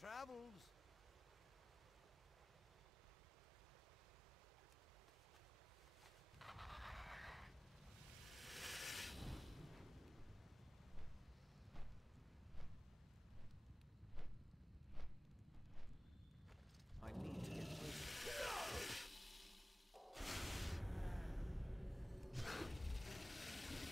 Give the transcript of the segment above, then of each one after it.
travels.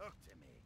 Talk to me.